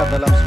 Yang ditawarkan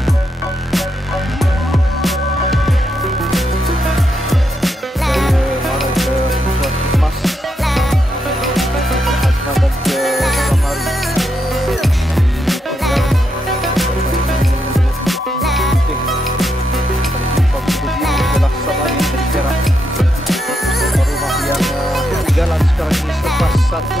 sekarang ini selepas satu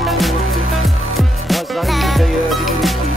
Wazari berjaya dimiliki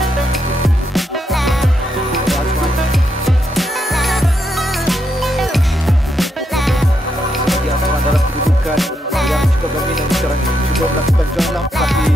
Sebagai Azman dalam kedudukan yang cukup dominan sekarang ini. Cuba melakukan lock tapi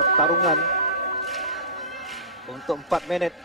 pertarungan untuk 4 minit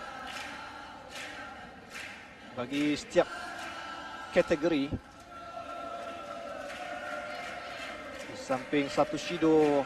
bagi setiap kategori. Di samping satu shido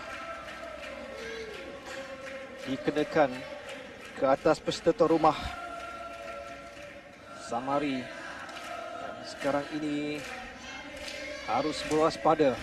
dikenakan ke atas peserta tuan rumah Samari. Dan sekarang ini harus berwaspada.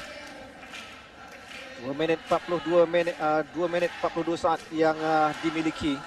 2 minit 42 minit uh, 2 minit 42 saat yang uh, dimiliki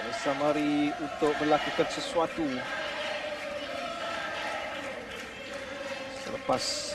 oleh Samari untuk melakukan sesuatu selepas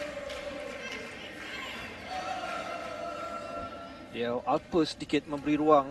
dia alpa sedikit memberi ruang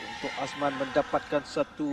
untuk Azman mendapatkan satu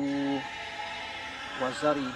wazari.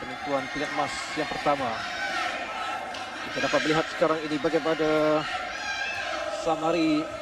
Penentuan tingkat emas yang pertama. Kita dapat melihat sekarang ini bagaimana Samari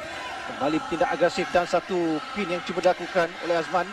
kembali bertindak agresif dan satu pin yang cuba dilakukan oleh Azman.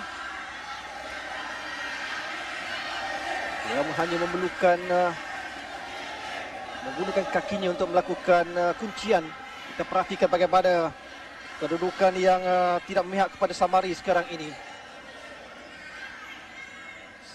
Dia hanya memerlukan uh, menggunakan kakinya untuk melakukan uh, kuncian. Kita perhatikan bagaimana kedudukan yang uh, tidak memihak kepada Samari sekarang ini.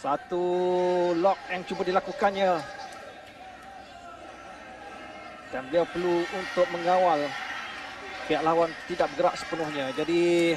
Satu lock yang cuba dilakukannya. Dan beliau perlu untuk mengawal pihak lawan tidak bergerak sepenuhnya. Jadi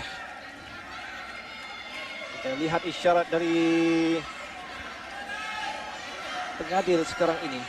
kita lihat isyarat dari pengadil sekarang ini.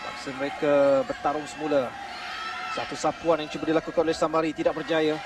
Paksa mereka bertarung semula. Satu sapuan yang cuba dilakukan oleh Samari tidak berjaya.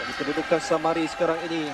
Jadi kedudukan Samari sekarang ini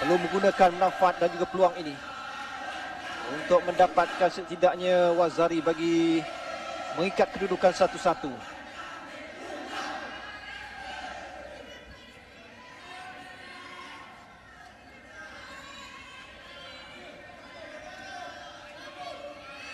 perlu menggunakan manfaat dan juga peluang ini untuk mendapatkan setidaknya Wazari bagi mengikat kedudukan satu-satu.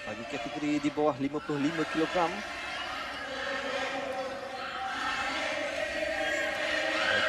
Bagi kategori di bawah 55 kg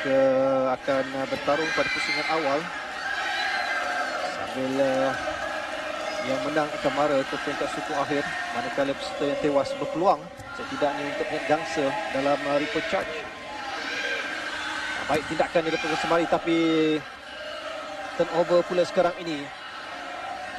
mereka akan bertarung pada pusingan awal sambil uh, yang menang akan mara ke peringkat suku akhir. Manakala peserta yang tewas berpeluang setidaknya untuk naik gangsa dalam uh, report charge uh, baik tindakan daripada Semari tapi turnover pula sekarang ini.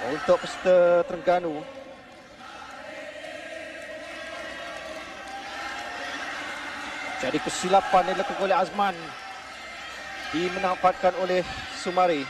Untuk peserta Terengganu. Jadi kesilapan yang dilakukan oleh Azman dimanfaatkan oleh Sumari.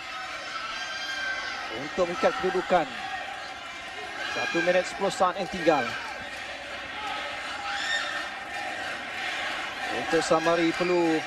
Untuk mengikat kedudukan. Satu minit 10 saat yang tinggal. Untuk Samari perlu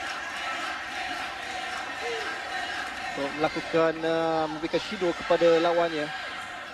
untuk melakukan uh, memberikan shido kepada lawannya.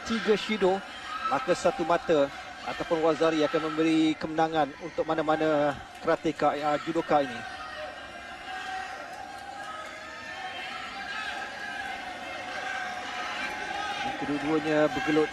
Tiga shido, maka satu mata ataupun Wazari akan memberi kemenangan untuk mana-mana karateka uh, judoka ini. Kedua-duanya bergelut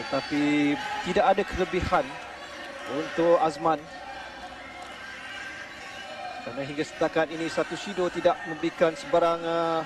tetapi tidak ada kelebihan untuk Azman kerana hingga setakat ini satu Shido tidak memberikan sebarang uh,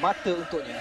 mata untuknya.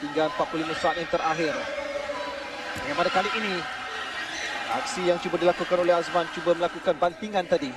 Tinggal 45 saat yang terakhir. Yang pada kali ini aksi yang cuba dilakukan oleh Azman cuba melakukan bantingan tadi.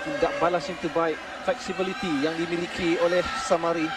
Tindak balas yang terbaik, flexibility yang dimiliki oleh Samari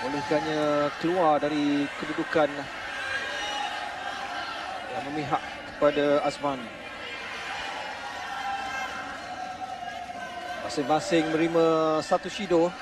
Olehkannya keluar dari kedudukan yang memihak kepada Azman. Masing-masing menerima satu shido.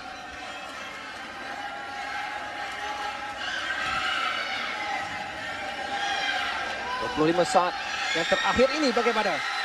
lima saat yang terakhir ini bagaimana?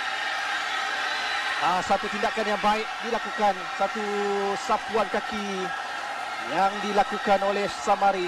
Ah, satu tindakan yang baik dilakukan. Satu sapuan kaki yang dilakukan oleh Samari.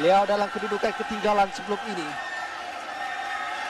Beliau dalam kedudukan ketinggalan sebelum ini.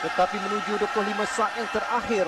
Tetapi menuju 25 saat yang terakhir.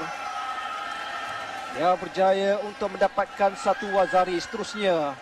Dia berjaya untuk mendapatkan satu wazari seterusnya.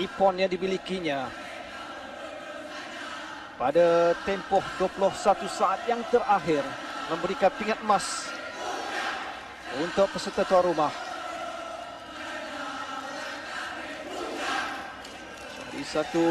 Ipon yang dimilikinya. Pada tempoh 21 saat yang terakhir. Memberikan pingat emas untuk peserta tuan rumah. Jadi satu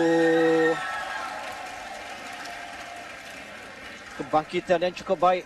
kebangkitan yang cukup baik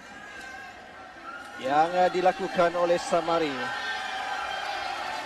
yang dilakukan oleh Samari.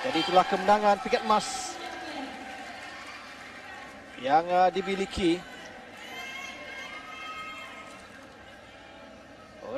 Jadi itulah kemenangan piket emas yang uh,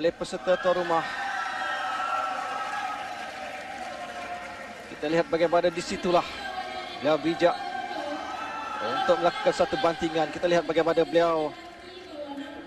oleh peserta tuan rumah Kita lihat bagaimana di situlah beliau bijak untuk melakukan satu bantingan. Kita lihat bagaimana beliau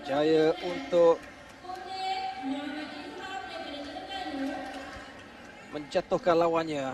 jaya untuk menjatuhkan lawannya.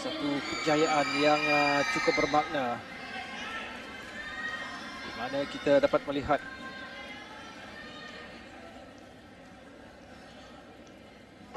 Satu kejayaan yang uh, cukup bermakna. Di mana kita dapat melihat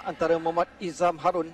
antara Muhammad Izam Harun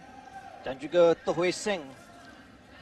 dan juga Toh Wei Seng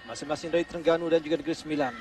masing-masing dari Terengganu dan juga Negeri Sembilan.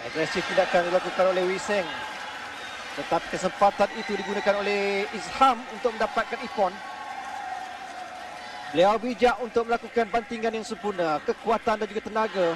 Agresif tindakan dilakukan oleh Wei Seng tetapi kesempatan itu digunakan oleh Izham untuk mendapatkan ipon. Beliau bijak untuk melakukan bantingan yang sempurna, kekuatan dan juga tenaga.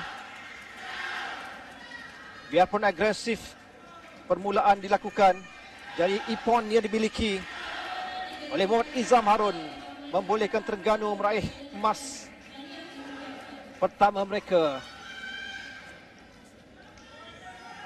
Biarpun agresif permulaan dilakukan, jadi ipon yang dimiliki oleh Muhammad Izam Harun membolehkan Terengganu meraih emas pertama mereka.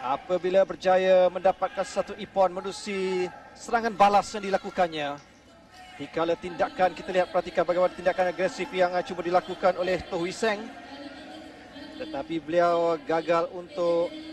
Apabila berjaya mendapatkan satu ipon menerusi serangan balas yang dilakukannya. Dikala tindakan kita lihat perhatikan bagaimana tindakan agresif yang cuba dilakukan oleh Toh Wiseng. Tetapi beliau gagal untuk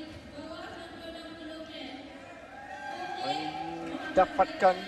mendapatkan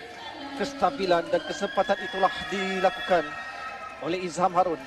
kestabilan dan kesempatan itulah dilakukan oleh Izham Harun.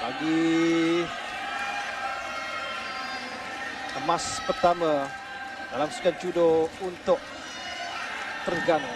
Bagi emas pertama dalam sukan judo untuk Terengganu.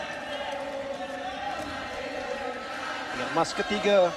Emas ketiga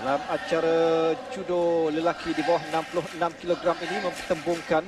dalam acara judo lelaki di bawah 66 kg ini mempertembungkan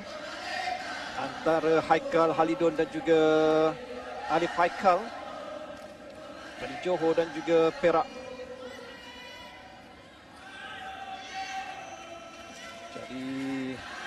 antara Haikal Halidon dan juga Alif Haikal dari Johor dan juga Perak. Jadi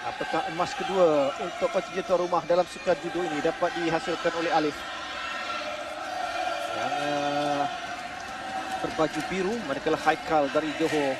apakah emas kedua untuk tuan rumah dalam sukan judo ini dapat dihasilkan oleh Alif? Yang uh, berbaju biru manakala Haikal dari Johor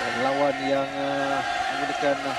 Dan lawan yang uh, menggunakan uh,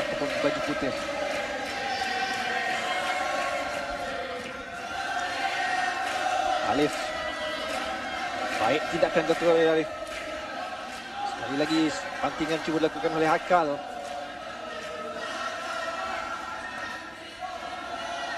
ataupun baju putih. Alif. Baik tindakan dilakukan oleh Alif. Sekali lagi pantingan cuba dilakukan oleh Haikal.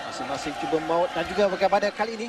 Masing-masing cuba maut dan juga bagaimana kali ini.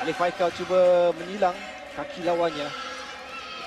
Alif Haikal cuba menyilang kaki lawannya.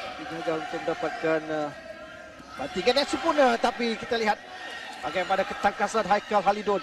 Tapi gagal untuk mendapatkan uh, pantingan yang sempurna. Tapi kita lihat bagaimana ketangkasan Haikal Halidun.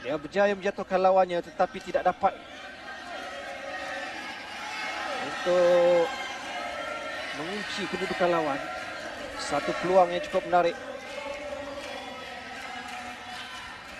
Dia berjaya menjatuhkan lawannya tetapi tidak dapat untuk mengunci kedudukan lawan. Satu peluang yang cukup menarik.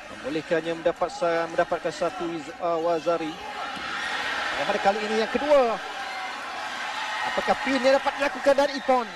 Membolehkannya mendapat mendapatkan satu uh, Wazari. Pada kali ini yang kedua. Apakah pin yang dapat dilakukan dari Ipon?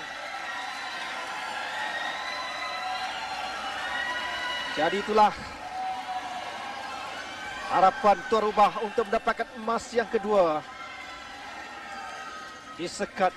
Jadi itulah harapan tuan rumah untuk mendapatkan emas yang kedua. Disekat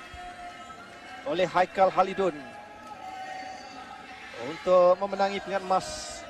oleh Haikal Halidun untuk memenangi pingat emas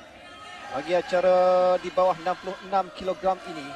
bagi acara di bawah 66 kg ini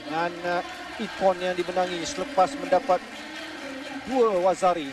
dengan uh, Ipon yang dimenangi selepas mendapat dua wazari.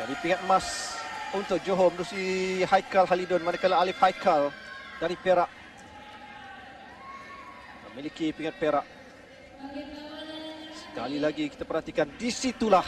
Jadi pingat emas untuk Johor menerusi Haikal Halidun manakala Alif Haikal dari Perak memiliki pingat perak. Sekali lagi kita perhatikan di situlah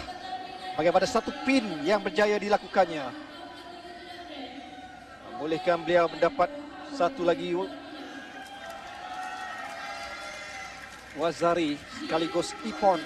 bagaimana satu pin yang berjaya dilakukannya. Membolehkan beliau mendapat satu lagi Wazari sekaligus Ipon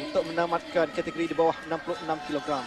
untuk menamatkan kategori di bawah 66 kilogram.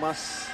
Emas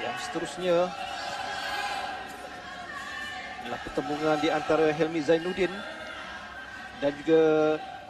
yang seterusnya adalah pertembungan di antara Helmi Zainuddin dan juga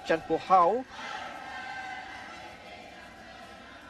Chan Po Hao.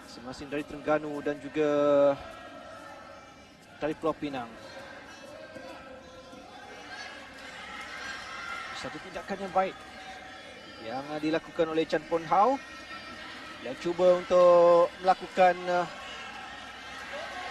Masing-masing dari Terengganu dan juga dari Pulau Pinang. Satu tindakan yang baik yang dilakukan oleh Chan Pon Hao yang cuba untuk melakukan uh,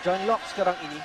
joint lock sekarang ini.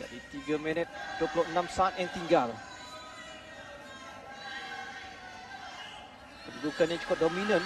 Jadi 3 minit 26 saat yang tinggal. Kedudukan yang cukup dominan.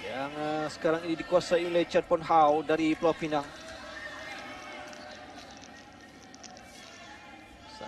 Yang uh, sekarang ini dikuasai oleh Chan Pon Hao dari Pulau Pinang.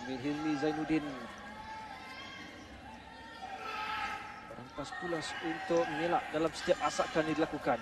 Sambil Hilmi Zainuddin. Merampas pulas untuk mengelak dalam setiap asakan yang dilakukan.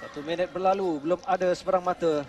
Satu minit berlalu, belum ada sebarang mata.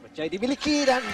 Percaya dimiliki dan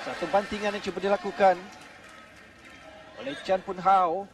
Satu bantingan yang cuba dilakukan Oleh Chan Pun Hao.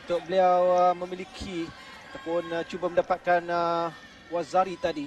Untuk beliau uh, memiliki ataupun uh, cuba mendapatkan uh, Wazari tadi.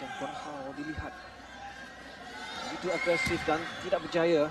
Chan Hao dilihat begitu agresif dan tidak berjaya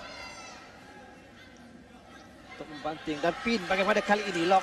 untuk membanting dan pin bagaimana kali ini lock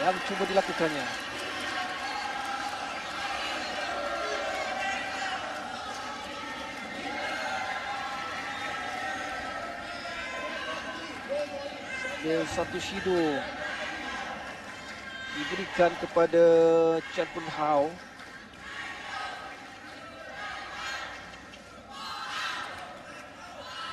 yang cuba dilakukannya. Sambil satu shido diberikan kepada Chan Pun Hao.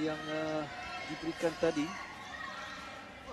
yang uh, diberikan tadi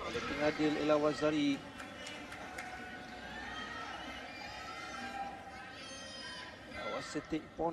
oleh pengadil Ella Awasetik pon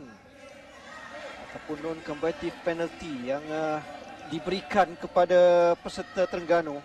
ataupun non combative penalty yang uh, diberikan kepada peserta Terengganu.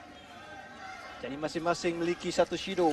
Jadi masing-masing memiliki satu shido.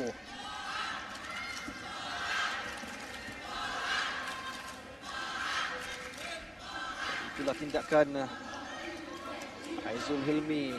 Itulah tindakan uh, Aizul Hilmi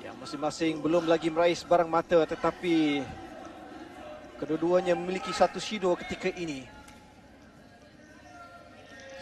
yang masing-masing belum lagi meraih sebarang mata tetapi kedua-duanya memiliki satu shido ketika ini.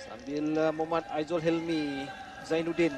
Sambil uh, Muhammad Aizul Hilmi Zainuddin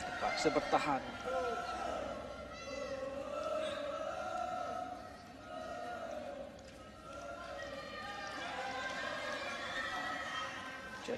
terpaksa bertahan.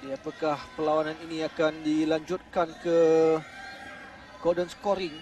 Jadi apakah perlawanan ini akan dilanjutkan ke golden scoring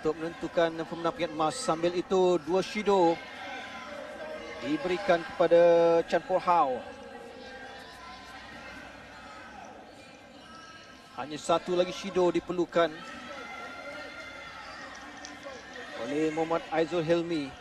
untuk menentukan pemenang pingat emas. Sambil itu dua shido diberikan kepada Chan Po Hao. Hanya satu lagi shido diperlukan oleh Muhammad Aizul Hilmi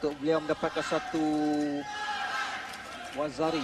untuk beliau mendapatkan satu wazari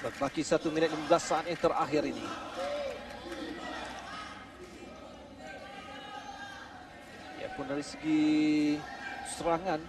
berbaki satu minit 15 saat yang terakhir ini. Ya pun dari segi serangan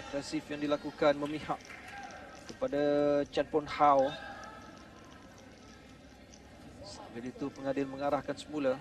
agresif yang dilakukan memihak kepada Chan Pon Hao. Sambil itu pengadil mengarahkan semula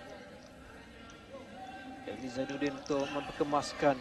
Elmi Zainuddin untuk memperkemaskan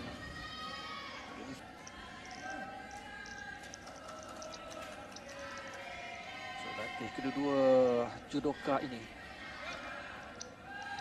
kedua-dua judoka ini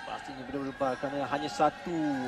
pastinya benar-benar kerana hanya satu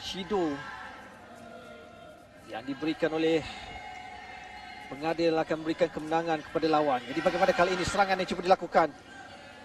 shido yang diberikan oleh pengadil akan memberikan kemenangan kepada lawan. Jadi bagaimana kali ini serangan yang cuba dilakukan?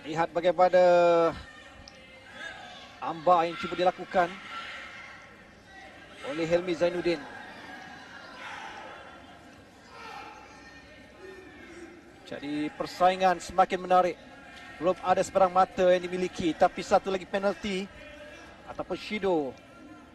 Lihat bagaimana amba yang cuba dilakukan oleh Helmi Zainuddin. Jadi persaingan semakin menarik. Belum ada sebarang mata yang dimiliki tapi satu lagi penalti ataupun shido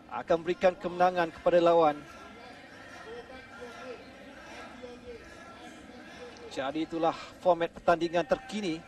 akan berikan kemenangan kepada lawan. Jadi itulah format pertandingan terkini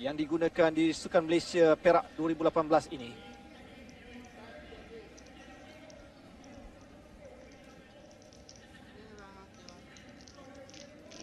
yang digunakan di Sukan Malaysia Perak 2018 ini.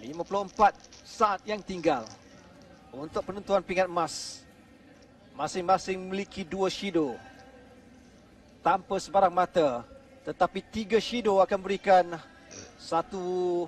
Lima puluh empat saat yang tinggal untuk penentuan pingat emas. Masing-masing memiliki dua shido tanpa sebarang mata. Tetapi tiga shido akan berikan satu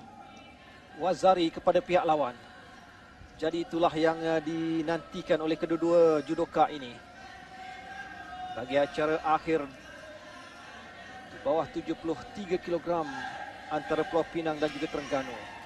wazari kepada pihak lawan. Jadi itulah yang uh, dinantikan oleh kedua-dua judoka ini. Bagi acara akhir di bawah 73 kg antara Pulau Pinang dan juga Terengganu.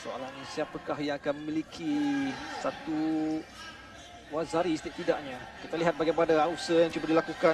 Soalan ini siapakah yang akan memiliki satu wazari setidaknya. Kita lihat bagaimana usaha yang cuba dilakukan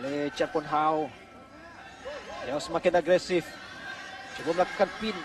oleh Chan Pon Hao yang semakin agresif. Cuba melakukan pin.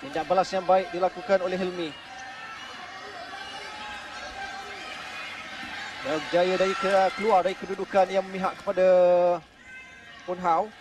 Tindak balas yang baik dilakukan oleh Helmi. Berjaya dari ke, keluar dari kedudukan yang memihak kepada Pun Hao.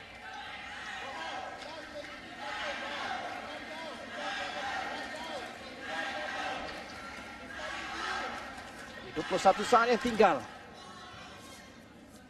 Dua puluh satu saat yang tinggal.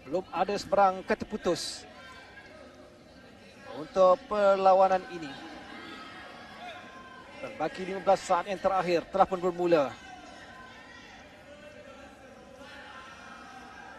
Belum ada seberang kata putus untuk perlawanan ini. Terbaki 15 saat yang terakhir telah pun bermula.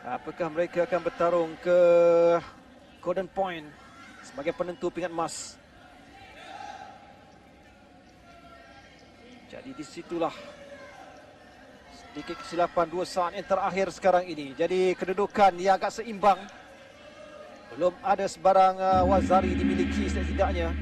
Apakah mereka akan bertarung ke Golden Point sebagai penentu pingat emas? Jadi di situlah sedikit kesilapan dua saat yang terakhir sekarang ini. Jadi kedudukan yang agak seimbang. Belum ada sebarang uh, wazari dimiliki setidaknya.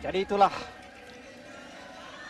Jadi itulah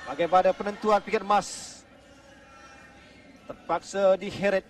Bagaimana penentuan pikat emas terpaksa diheret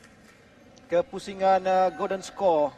ke pusingan uh, golden score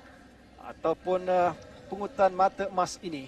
ataupun uh, pungutan mata emas ini.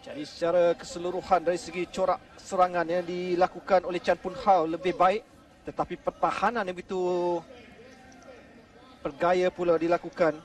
Jadi secara keseluruhan dari segi corak serangan yang dilakukan oleh Chan Pun Hao lebih baik tetapi pertahanan yang begitu bergaya pula dilakukan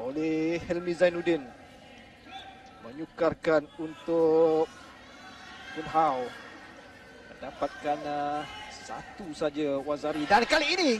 oleh Helmi Zainuddin menyukarkan untuk Pun Hao. Mendapatkan uh, satu saja Wazari. Dan kali ini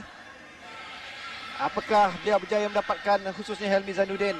apakah dia berjaya mendapatkan khususnya Helmi Zainuddin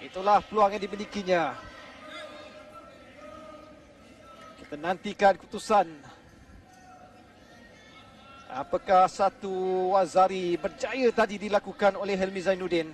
itulah peluang yang dimilikinya. Kita nantikan keputusan. Apakah satu Wazari berjaya tadi dilakukan oleh Helmi Zainuddin?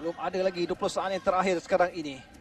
Belum ada lagi 20 saat yang terakhir sekarang ini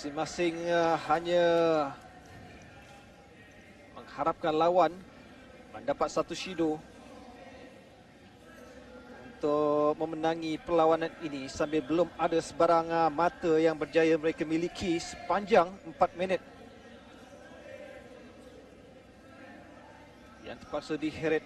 Masing-masing uh, hanya mengharapkan lawan mendapat satu shido untuk memenangi perlawanan ini sambil belum ada sebarang uh, mata yang berjaya mereka miliki sepanjang 4 minit. Yang terpaksa diheret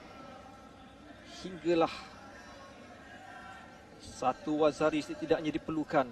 hinggalah satu wazari setidaknya diperlukan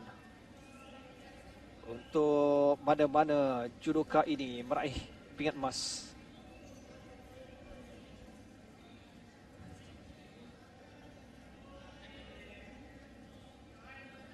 untuk mana-mana judoka ini meraih pingat emas.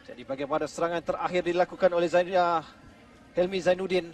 Jadi bagaimana serangan terakhir dilakukan oleh Zainuddin Helmi Zainuddin.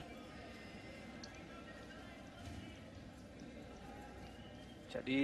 Jadi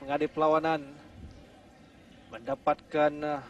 pengadil perlawanan mendapatkan uh,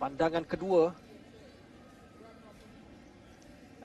pandangan kedua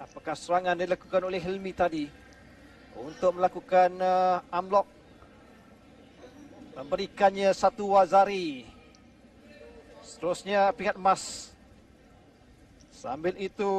apakah serangan dilakukan oleh Helmi tadi untuk melakukan uh, unlock memberikannya satu wazari. Seterusnya pingat emas sambil itu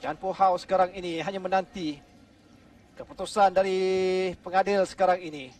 Chan Po Hao sekarang ini hanya menanti keputusan dari pengadil sekarang ini.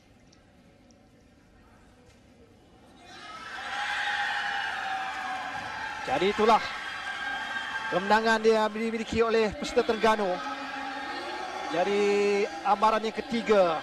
Jadi itulah kemenangan dia dimiliki oleh peserta Terengganu. Jadi amaran yang ketiga.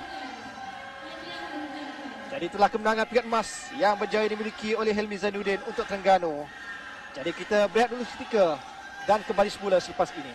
Jadi itulah kemenangan pikat emas yang berjaya dimiliki oleh Helmi Zainuddin untuk Terengganu. Jadi kita berehat dulu seketika dan kembali semula selepas ini.